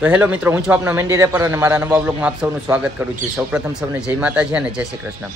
તો હેલો મિત્રો, હું છું આપનો મેન્ડી રેપર અને મારા નવા બ્લોગમાં આપ સૌનું સ્વાગત કરું છું. સૌપ્રથમ સૌને જય માતાજી અને જય શ્રી કૃષ્ણ.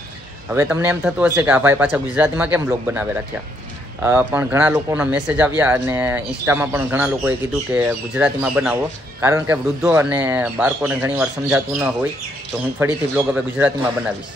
હવે તમને એમ થતું હશે કે આ ભાઈ પાછા ગુજરાતીમાં કેમ બ્લોગ બનાવી રાખ્યા? પણ ઘણા લોકોના મેસેજ આવ્યા અને ઇન્સ્ટામાં પણ ઘણા લોકોએ કીધું કે ગુજરાતીમાં બનાવો. કારણ કે વૃદ્ધો અને બાળકોને ઘણીવાર સમજાતું ન હોય, તો હું ફરીથી બ્લોગ હવે ગુજરાતીમાં બનાવીશ.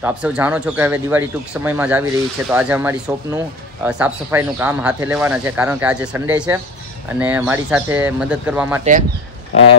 તો આપ સૌ જાણો છો કે હવે દિવાળી ટૂંક સમયમાં જ આવી રહી છે, તો આજે અમારી શોપનું સાફ સફાઈનું કામ હાથે લેવાના છે, કારણ કે આજે સન્ડે છે અને મારી સાથે મદદ કરવા માટે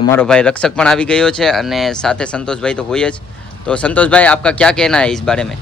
મારો ભાઈ રક્ષક પણ આવી ગયો છે અને સાથે સંતોષભાઈ તો હોય જ તો संतोष भाई आपका क्या कहना है इस बारे में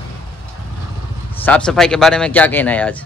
साफ सफाई के बारे में क्या कहना है आज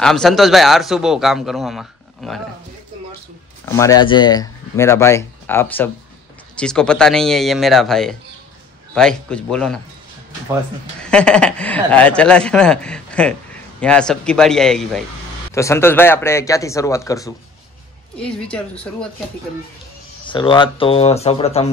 આમ સંતોષભાઈ આરસુ બહુ કામ કરું આમાં અમારે हमारे आज मेरा भाई आप सब जिसको पता नहीं है ये मेरा भाई है भाई कुछ बोलो ना हाँ, चला चला यहाँ सबकी बारी आएगी भाई તો સંતોષભાઈ આપણે ક્યાંથી શરૂઆત કરશું એ જ વિચારું છું શરૂઆત ક્યાંથી કરવી? શરૂઆત તો સૌપ્રથમ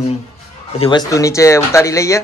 બધી વસ્તુ નીચે ઉતારી લઈએ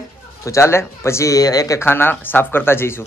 તો ચાલે. પછી એક એક ખાના સાફ કરતા જઈશું.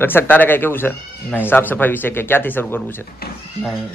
રક્ષક તારે કઈ કેવું છે? સાફ સફાઈ વિશે કે ક્યાંથી શરૂ કરવું છે? નહીં.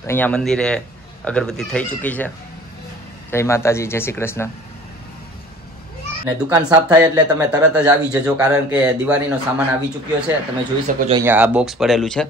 તો અહીંયા મંદિરે અગરબત્તી થઈ ચૂકી છે. જય માતાજી જય શ્રી કૃષ્ણ. અને દુકાન સાફ થાય એટલે તમે તરત જ આવી જજો કારણ કે દિવાળીનો સામાન આવી ચૂક્યો છે. તમે જોઈ શકો છો અહીંયા આ બોક્સ પડેલું છે.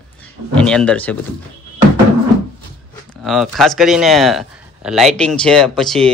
એની અંદર છે બધું. ખાસ કરીને લાઇટિંગ છે, પછી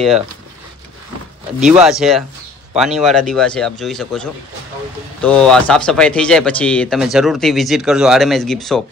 દીવા છે, પાણીવાળા દીવા છે, આપ જોઈ શકો છો. તો આ સાફ સફાઈ થઈ જાય, પછી તમે જરૂરથી વિઝિટ કરજો આરએમએસ ગિફ્ટ શોપ.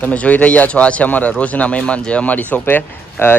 તમે જોઈ રહ્યા છો, આ છે અમારા રોજના મહેમાન જે અમારી શોપે.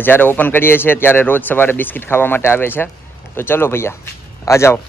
જ્યારે ઓપન કરીએ છીએ, ત્યારે રોજ સવારે બિસ્કિટ ખાવા માટે આવે છે. તો ચલો ભૈયા, આ જાઓ.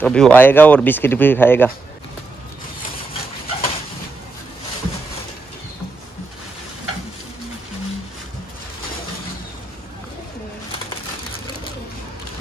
તો ભી આએગા ઓર બિસ્કિટ ભી ખાયેગા.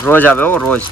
રોજ આવે હો રોજ.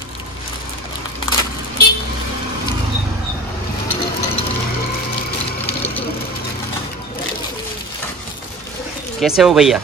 કેસે હો ભૈયા?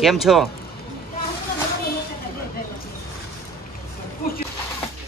કેમ છો?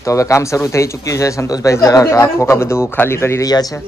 તો હવે કામ શરૂ થઈ ચૂક્યું છે. સંતોષભાઈ જરા ખોખા બધું ખાલી કરી રહ્યા છે.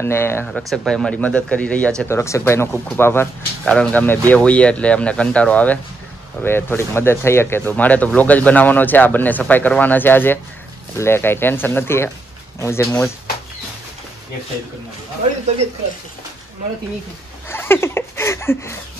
અને રક્ષકભાઈ અમારી મદદ કરી રહ્યા છે. તો રક્ષકભાઈનો ખૂબ ખૂબ આભાર. કારણ કે અમે બે હોઈએ એટલે અમને કંટાળો આવે. હવે થોડીક મદદ થઈ શકે તો મારે તો બ્લોગ જ બનાવવાનો છે. આ બંને સફાઈ કરવાના છે આજે. એટલે કાંઈ ટેન્શન નથી. મોજે મોજ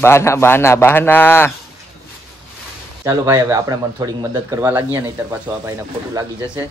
બહાના બાના બાના. ચાલો ભાઈ, હવે આપણે પણ થોડીક મદદ કરવા લાગીએ નહીતર પાછું આ ભાઈને ખોટું લાગી જશે.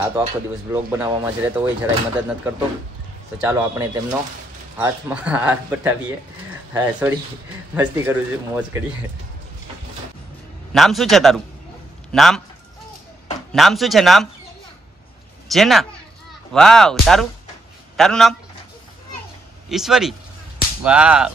આ તો આખો દિવસ બ્લોગ બનાવવામાં જ રહેતો હોય, જરાય મદદ નથી કરતો. તો ચાલો આપણે તેમનો હાથમાં હાથ પટાવીએ હા સોરી મસ્તી કરું છું, મોજ કરીએ. નામ શું છે તારું? નામ? નામ શું છે નામ? જેના? વાવ, તારું? તારું નામ? ઈશ્વરી. વાવ.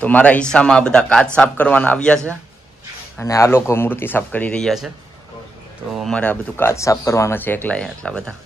તો મારા હિસ્સામાં આ બધા કાચ સાફ કરવાના આવ્યા છે અને આ લોકો મૂર્તિ સાફ કરી રહ્યા છે. તો મારે આ બધું કાચ સાફ કરવાના છે એકલા એટલા બધા.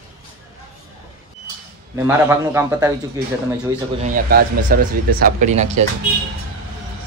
મેં મારા ભાગનું કામ પતાવી ચૂક્યું છે. તમે જોઈ શકો છો અહીંયા કાચ મેં સરસ રીતે સાફ કરી નાખ્યા છે.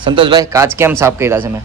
સંતોષભાઈ, કાચ કેમ સાફ કર્યા છે મેં?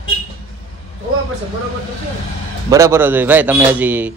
બરાબર જ હોય. ભાઈ, તમે હજી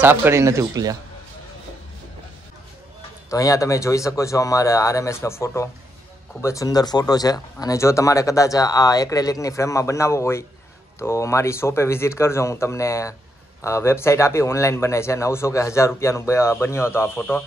સાફ કરી નથી ઉકલ્યા. તો અહીંયા તમે જોઈ શકો છો અમારા આરએમએસનો ફોટો ખૂબ જ સુંદર ફોટો છે. અને જો તમારે કદાચ આ એક્રેલિકની ફ્રેમમાં બનાવવો હોય, તો મારી શોપે વિઝિટ કરજો. હું તમને વેબસાઇટ આપી ઓનલાઈન બને છે. નવસો કે હજાર રૂપિયાનું બન્યો હતો આ ફોટો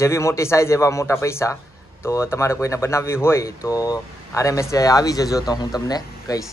જેવી મોટી સાઇઝ એવા મોટા પૈસા, તો તમારે કોઈને બનાવવી હોય, તો આરએમએસ આવી જજો તો હું તમને કહીશ.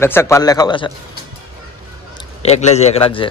રક્ષક પાલ ખાવા છે. એક લેજે એક રાખજે.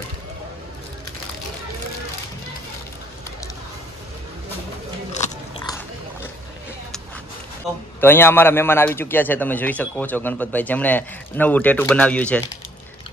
તો અહીંયા અમારા મહેમાન આવી ચૂક્યા છે તમે જોઈ શકો છો ગણપતભાઈ જેમણે નવું ટેટુ બનાવ્યું છે.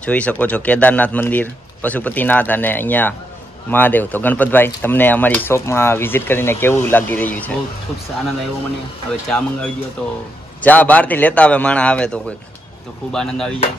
જોઈ શકો છો કેદારનાથ મંદિર પશુપતિનાથ અને અહીંયા મહાદેવ. તો ગણપતભાઈ તમને અમારી શોપમાં વિઝિટ કરીને કેવું લાગી રહ્યું છે? ખૂબ આનંદ આવ્યો મને. હવે ચા મંગાવી દો તો ચા બહારથી લેતા આવે માણા આવે તો કોઈ. તો ખૂબ આનંદ આવી જાય.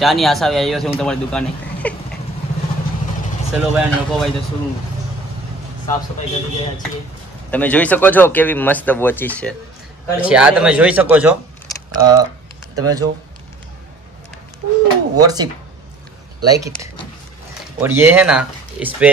ચાની આશા આવી આવ્યો છે હું તમારી દુકાને. ચલો ભાઈ અને લોકો ભાઈ તો શું સાફ સફાઈ કરી રહ્યા છીએ. તમે જોઈ શકો છો કેવી મસ્ત વોચિસ છે. પછી આ તમે જોઈ શકો છો. તમે જો. વોરશિપ લાઈક ઇટ और ये है ना इस पे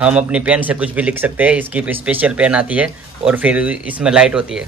हम अपनी पेन से कुछ भी लिख सकते हैं इसकी स्पेशल पेन आती है और फिर इसमें लाइट होती है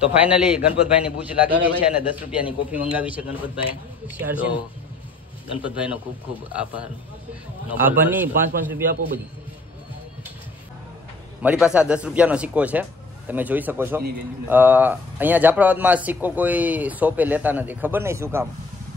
તો ફાઇનલી ગણપતભાઈ ની બૂચ લાગી ગઈ છે અને દસ રૂપિયાની કોફી મંગાવી છે ગણપતભાઈ તો ગણપતભાઈ નો ખૂબ ખૂબ આભાર નોબલ આભાર નહીં પર્સન. પાંચ પાંચ રૂપિયા આપો બધી મારી પાસે આ દસ રૂપિયાનો સિક્કો છે તમે જોઈ શકો છો અ, અહીંયા જાફરાબાદમાં સિક્કો કોઈ શોપે લેતા નથી ખબર નહીં શું કામ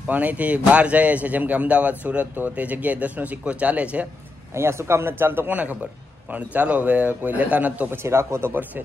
પણ અહીંથી બહાર જઈએ છે જેમ કે અમદાવાદ સુરત તો તે જગ્યાએ દસનો સિક્કો ચાલે છે. અહીંયા શું કામ નથી ચાલતો કોને ખબર? પણ ચાલો હવે કોઈ લેતા નથી તો પછી રાખવો તો પડશે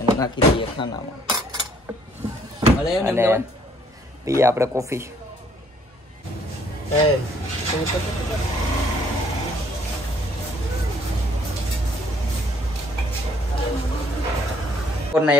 એને નાખી દઈએ ખાનામાં. અને પીએ આપણે કોફી.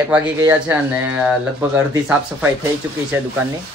એક વાગી ગયા છે અને લગભગ અડધી સાફ સફાઈ થઈ ચૂકી છે દુકાનની.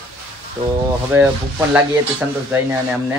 તો હવે ભૂખ પણ લાગી હતી સંતોષભાઈને અને અમને.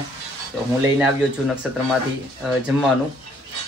તો હું લઈને આવ્યો છું નક્ષત્રમાંથી જમવાનું.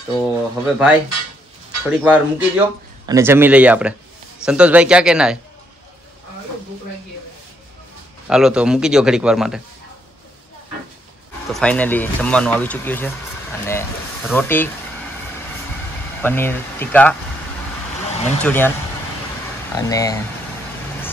તો હવે ભાઈ, થોડીક વાર મૂકી દો અને જમી લઈએ આપણે. સંતોષભાઈ, ક્યાં કે ના હે? હાલો, તો મૂકી દો ઘડીક વાર માટે. તો ફાઇનલી જમવાનું આવી ચૂક્યું છે. અને રોટી, પનીર ટીકા, મંચુરિયન અને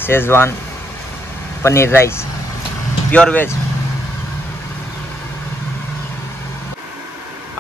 Szechuan paneer rice. Pure veg.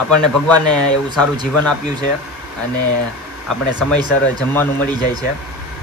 આપણને ભગવાને એવું સારું જીવન આપ્યું છે અને આપણે સમયસર જમવાનું મળી જાય છે.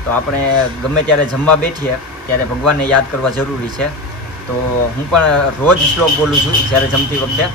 તો આપણે ગમે ત્યારે જમવા બેઠીએ, ત્યારે ભગવાનને યાદ કરવા જરૂરી છે. તો હું પણ રોજ શ્લોક બોલું છું જ્યારે જમતી વખતે.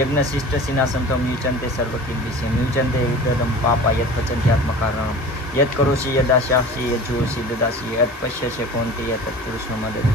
યજ્ઞ શિષ્ટ સિનાસંતમ મ્યુચંતે સર્વ કિંબિસે મ્યુચંતે વિદમ પાપા યદ પચંત્યાત્મકારણમ યદ કરોશી યદાશાસી યદ જુઓશી દદાસી, યદ પશ્યશે કોંતે યદ તત્પુરુષનો મદદ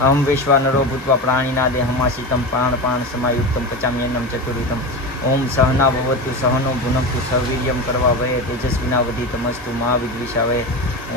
અહમ વિશ્વાનરો ભૂતવા પ્રાણીના દેહમાસિતમ પ્રાણ પ્રાણ સમાયુક્તમ પચામ્યન્નમ ચતુર્વિધમ. ઓમ સહના ભવતુ સહનો ભુનક્તુ સવીર્યમ કરવા વયે તેજસ્વિનાવધિતમસ્તુ મા વિદ્વિષાવય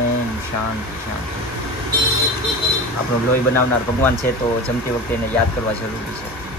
ઓમ શાંતિ શાંતિ. આપણું લોહી બનાવનાર ભગવાન છે તો જમતી વખતે એને યાદ કરવા જરૂરી છે.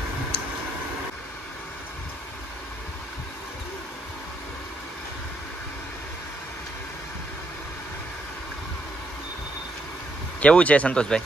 કેવું છે સંતોષભાઈ?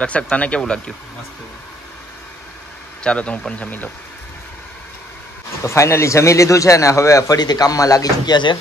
રક્ષક તને કેવું લાગ્યું? મસ્ત ચાલો તો હું પણ જમી લઉં. તો ફાઇનલી જમી લીધું છે ને હવે ફરીથી કામમાં લાગી ચૂક્યા છે.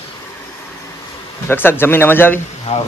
રક્ષક જમીને મજા આવી? હા.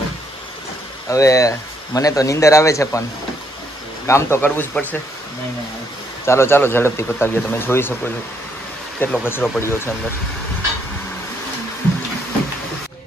હવે મને તો નીંદર આવે છે પણ કામ તો કરવું જ પડશે. ચાલો ચાલો ઝડપથી પતાવીએ. તમે જોઈ શકો છો કેટલો કચરો પડ્યો છે અંદર.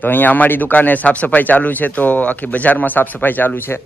તો અહીંયા અમારી દુકાને સાફ સફાઈ ચાલુ છે, તો આખી બજારમાં સાફ સફાઈ ચાલુ છે.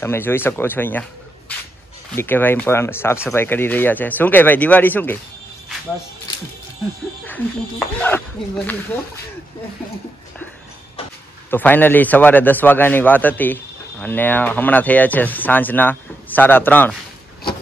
તમે જોઈ શકો છો અહીંયા. ડીકે ભાઈ પણ સાફ સફાઈ કરી રહ્યા છે. શું કહે ભાઈ, દિવાળી શું કહે તો ફાઇનલી સવારે દસ વાગ્યાની વાત હતી અને હમણાં થયા છે સાંજના સાડા ત્રણ.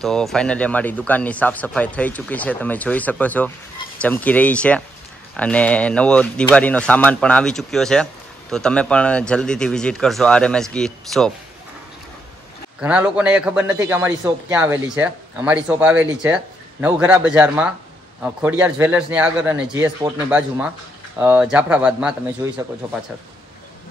તો ફાઇનલી અમારી દુકાનની સાફ સફાઈ થઈ ચૂકી છે. તમે જોઈ શકો છો. ચમકી રહી છે. અને નવો દિવાળીનો સામાન પણ આવી ચૂક્યો છે. તો તમે પણ જલ્દીથી વિઝિટ કરશો R M S gift shop. ઘણા લોકોને એ ખબર નથી કે અમારી શોપ ક્યાં આવેલી છે. અમારી શોપ આવેલી છે નવઘરા બજારમાં ખોડિયાર જ્વેલર્સની આગળ અને જીએસ સ્પોર્ટની બાજુમાં. જાફરાબાદમાં તમે જોઈ શકો છો પાછળ.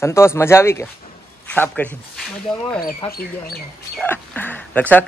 સંતોષ મજા આવી કે? સાફ કરી રક્ષક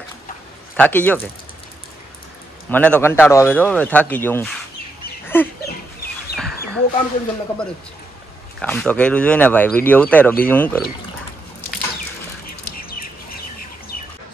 થાકી ગયો કે? મને તો કંટાળો આવે જો હવે થાકી ગયો હું. બહુ કામ કર્યું તમને ખબર જ છે. કામ તો કર્યું જોઈએ ને ભાઈ વીડિયો ઉતાર્યો બીજું હું કરું?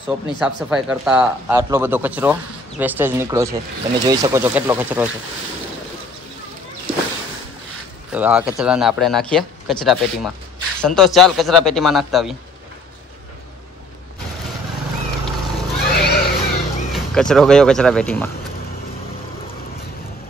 શોપની સાફ સફાઈ કરતા આટલો બધો કચરો વેસ્ટેજ નીકળ્યો છે. તમે જોઈ શકો છો કેટલો કચરો છે. તો આ કચરાને આપણે નાખીએ કચરા પેટીમાં. સંતોષ ચાલ કચરા પેટીમાં નાખતા આવીએ. કચરો ગયો કચરા પેટીમાં.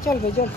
ચાલ ભાઈ ચાલ.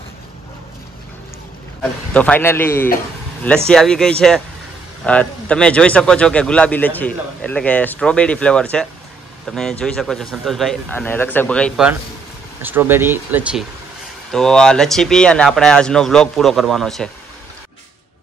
તો ફાઇનલી લસ્સી આવી ગઈ છે. તમે જોઈ શકો છો કે ગુલાબી લચ્છી એટલે કે સ્ટ્રોબેરી ફ્લેવર છે. તમે જોઈ શકો છો સંતોષભાઈ અને રક્ષકભાઈ પણ સ્ટ્રોબેરી લચ્છી તો આ લચ્છી પી અને આપણે આજનો વ્લોગ પૂરો કરવાનો છે.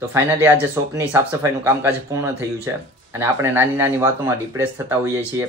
તો ફાઇનલી આજે શોપની સાફસફાઈનું કામકાજ પૂર્ણ થયું છે. અને આપણે નાની નાની વાતોમાં ડિપ્રેસ થતા હોઈએ છીએ.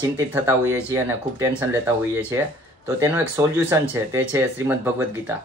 ચિંતિત થતા હોઈએ છીએ અને ખૂબ ટેન્શન લેતા હોઈએ છીએ. તો તેનું એક સોલ્યુશન છે, તે છે શ્રીમદ ભગવદ્ ગીતા.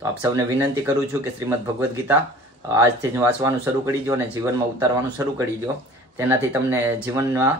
તો આપ સૌને વિનંતી કરું છું કે શ્રીમદ ભગવદ્ ગીતા આજથી જ વાંચવાનું શરૂ કરી દો અને જીવનમાં ઉતારવાનું શરૂ કરી દો. તેનાથી તમને જીવનમાં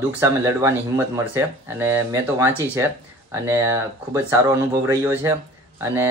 દુઃખ સામે લડવાની હિંમત મળશે. અને મેં તો વાંચી છે અને ખૂબ જ સારો અનુભવ રહ્યો છે. અને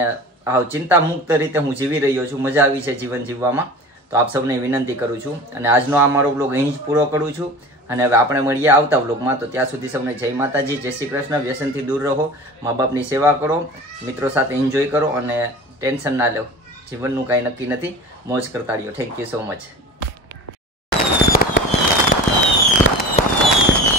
હાવ ચિંતા મુક્ત રીતે હું જીવી રહ્યો છું, મજા આવી છે જીવન જીવવામાં. તો આપ સૌને વિનંતી કરું છું. અને આજનો આ મારો બ્લોગ અહીં જ પૂરો કરું છું. અને હવે આપણે મળીએ આવતા વ્લોગમાં. તો ત્યાં સુધી સૌને જય માતાજી, જય શ્રી કૃષ્ણ, વ્યસનથી દૂર રહો, મા બાપની સેવા કરો, મિત્રો સાથે એન્જોય કરો અને ટેન્શન ના લો. જીવનનું કાંઈ નક્કી નથી. મોજ કરતા રહ્યો થેન્ક યુ સો મચ